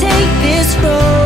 take this road,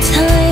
Tired.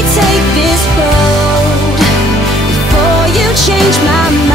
take this road before you change my mind.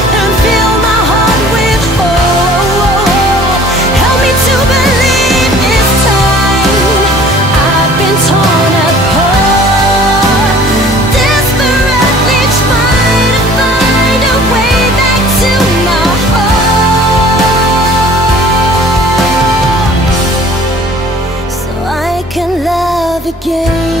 again.